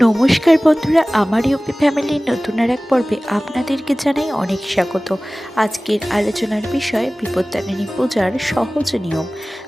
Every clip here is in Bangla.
নমস্কার বন্ধুরা, আমার ইউপি ফ্যামিলির নতুন আর এক পর্বে আপনাদেরকে জানাই অনেক স্বাগত। আজকের আলোচনার বিষয়, বিপত্তারিণী পূজার সহজ নিয়ম।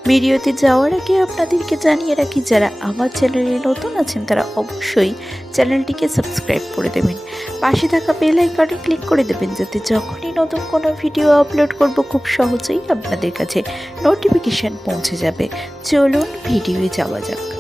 ভিডিওতে যাওয়ার আগে আপনাদেরকে জানিয়ে রাখি, যারা আমার চ্যানেলে নতুন আছেন, তারা অবশ্যই চ্যানেলটিকে সাবস্ক্রাইব করে দেবেন। পাশে থাকা বেল আইকনে ক্লিক করে দেবেন, যাতে যখনই নতুন কোনো ভিডিও আপলোড করব, খুব সহজেই আপনাদের কাছে নোটিফিকেশান পৌঁছে যাবে। চলুন ভিডিওয়ে যাওয়া যাক।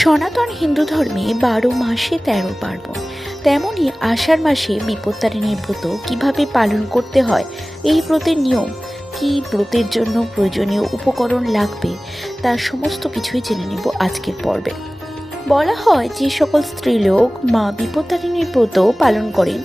সনাতন হিন্দু ধর্মে বারো মাসে তেরো পার্বণ। তেমনই আষাঢ় মাসে বিপত্তারিণীর ব্রত কীভাবে পালন করতে হয়, এই ব্রতের নিয়ম, কি ব্রতের জন্য প্রয়োজনীয় উপকরণ লাগবে, তা সমস্ত কিছুই জেনে নেব আজকের পর্বে। বলা হয় যে সকল স্ত্রীলোক মা বিপত্তারিণীর ব্রত পালন করেন।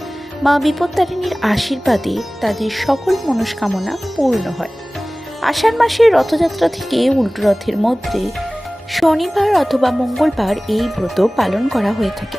মা বিপত্তারিণীর আশীর্বাদে তাদের সকল মনস্কামনা পূর্ণ হয়। আষাঢ় মাসের রথযাত্রা থেকে উল্টো রথের মধ্যে শনিবার অথবা মঙ্গলবার এই ব্রত পালন করা হয়ে থাকে।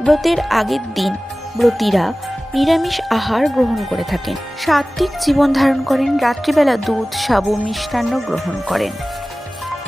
ব্রতের আগের দিন ব্রতীরা নিরামিষ আহার গ্রহণ করে থাকেন। সাত্ত্বিক জীবন ধারণ করেন, রাত্রিবেলা দুধ, সাবু, মিষ্টান্ন গ্রহণ করেন।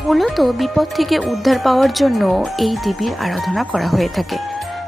মূলত বিপদ থেকে উদ্ধার পাওয়ার জন্য এই দেবীর আরাধনা করা হয়ে থাকে।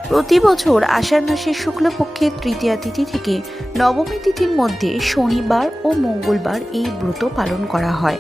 প্রতি বছর আষাঢ় মাসের শুক্লপক্ষের তৃতীয়া তিথি থেকে নবমী তিথির মধ্যে শনিবার ও মঙ্গলবার এই ব্রত পালন করা হয়।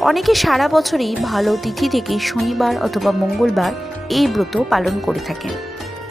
অনেকে সারা বছরই ভালো তিথি থেকে শনিবার অথবা মঙ্গলবার এই ব্রত পালন করে থাকেন।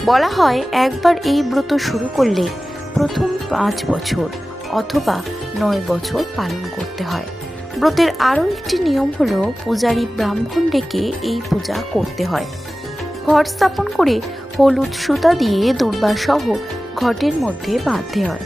বলা হয় একবার এই ব্রত শুরু করলে প্রথম পাঁচ বছর অথবা নয় বছর পালন করতে হয়। ব্রতের আরও একটি নিয়ম হলো পূজারী ব্রাহ্মণ ডেকে এই পূজা করতে হয়। ঘট স্থাপন করে হলুদ সুতা দিয়ে দুর্বাসহ ঘটের মধ্যে বাঁধতে হয়।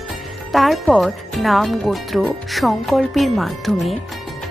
তারপর নাম গোত্র সংকল্পের মাধ্যমে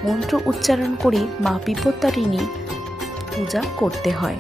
মন্ত্র উচ্চারণ করে মা বিপত্তারিণী পূজা করতে হয়।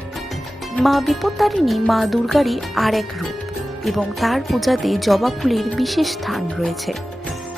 মা বিপত্তারিণী মা দুর্গারই আর এক রূপ এবং তার পূজাতে জবা ফুলের বিশেষ স্থান রয়েছে।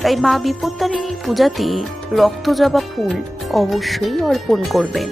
তাই মা বিপত্তারিণীর পূজাতে রক্ত জবা ফুল অবশ্যই অর্পণ করবেন।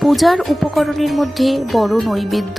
পূজার উপকরণের মধ্যে বড় নৈবেদ্য,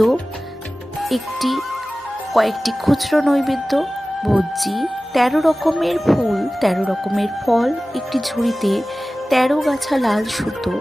একটি কয়েকটি খুচরো নৈবেদ্য ভোজ্জি তেরো রকমের ফুল, তেরো রকমের ফল, একটি ঝুড়িতে তেরো গাছা লাল সুতো,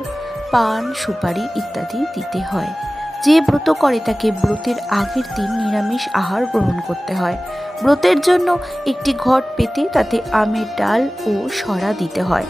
পান, সুপারি ইত্যাদি দিতে হয়। যে ব্রত করে তাকে ব্রতের আগের দিন নিরামিষ আহার গ্রহণ করতে হয়। ব্রতের জন্য একটি ঘট পেতে তাতে আমের ডাল ও সরা দিতে হয়।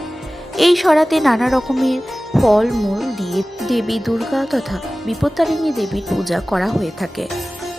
এই সরাতে নানা রকমের ফল মূল দিয়ে দেবী দুর্গা তথা বিপত্তারিণী দেবীর পূজা করা হয়ে থাকে।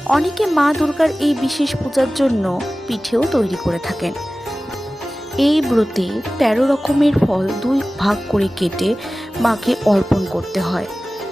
অনেকে মা দুর্গার এই বিশেষ পূজার জন্য পিঠেও তৈরি করে থাকেন। এই ব্রতে তেরো রকমের ফল দুই ভাগ করে কেটে মাকে অর্পণ করতে হয়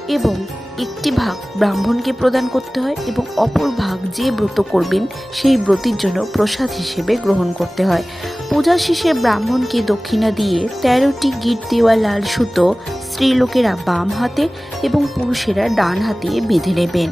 এবং একটি ভাগ ব্রাহ্মণকে প্রদান করতে হয় এবং অপর ভাগ যে ব্রত করবেন সেই ব্রতির জন্য প্রসাদ হিসেবে গ্রহণ করতে হয়। পূজা শেষে ব্রাহ্মণকে দক্ষিণা দিয়ে তেরোটি গিট দেওয়া লাল সুতো স্ত্রীলোকেরা বাম হাতে এবং পুরুষেরা ডান হাতে বেঁধে নেবেন।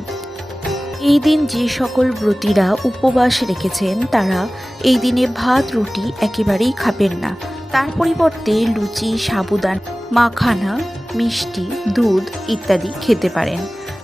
এই দিন যে সকল ব্রতীরা উপবাস রেখেছেন, তারা এই দিনে ভাত, রুটি একেবারেই খাবেন না। তার পরিবর্তে লুচি, সাবুদান, মাখানা, মিষ্টি, দুধ ইত্যাদি খেতে পারেন।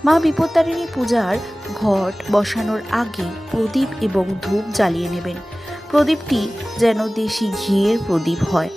মা বিপত্তারিণী পূজার ঘট বসানোর আগে প্রদীপ এবং ধূপ জ্বালিয়ে নেবেন। প্রদীপটি যেন দেশি ঘিয়ের প্রদীপ হয়।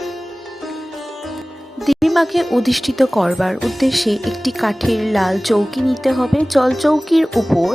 দেবী মাকে অধিষ্ঠিত করবার উদ্দেশ্যে একটি কাঠের লাল চৌকি নিতে হবে। জল চৌকির উপর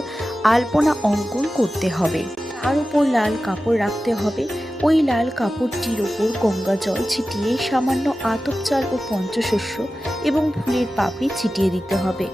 আলপনা অঙ্কন করতে হবে। তার উপর লাল কাপড় রাখতে হবে। ওই লাল কাপড়টির ওপর গঙ্গা জল ছিটিয়ে সামান্য আতপ চাল ও পঞ্চশস্য এবং ফুলের পাপড়ি ছিটিয়ে দিতে হবে।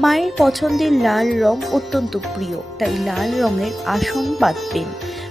মায়ের পছন্দের লাল রং অত্যন্ত প্রিয়, তাই লাল রঙের আসন বাঁধবেন।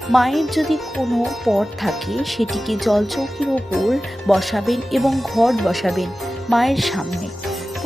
মায়ের যদি কোনো পট থাকে, সেটিকে জলচৌকির ওপর বসাবেন এবং ঘট বসাবেন মায়ের সামনে।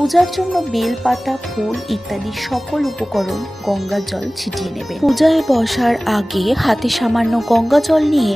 পূজার জন্য বেলপাতা ফুল ইত্যাদি সকল উপকরণ গঙ্গা জল ছিটিয়ে নেবেন পূজায় বসার আগে হাতে সামান্য গঙ্গা জল নিয়ে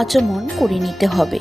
আচমন করে নিতে হবে।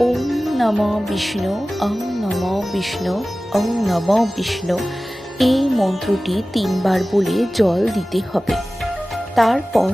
ওম নম বিষ্ণু ওম নম বিষ্ণু ওম নম বিষ্ণু। এই মন্ত্রটি তিনবার বলে জল দিতে হবে। তারপর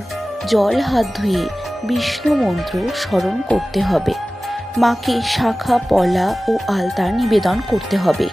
জল হাত ধুয়ে বিষ্ণু মন্ত্র স্মরণ করতে হবে। মাকে শাখা, পলা ও আলতা নিবেদন করতে হবে।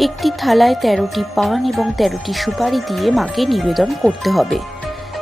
একটি থালায় তেরোটি পান এবং তেরোটি সুপারি দিয়ে মাকে নিবেদন করতে হবে।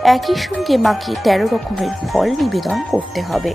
একই সঙ্গে মাকে তেরো রকমের ফল নিবেদন করতে হবে।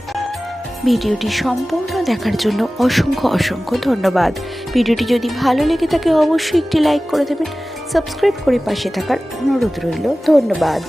ভিডিওটি সম্পূর্ণ দেখার জন্য অসংখ্য অসংখ্য ধন্যবাদ। ভিডিওটি যদি ভালো লেগে থাকে, অবশ্যই একটি লাইক করে দেবেন। সাবস্ক্রাইব করে পাশে থাকার অনুরোধ রইল। ধন্যবাদ।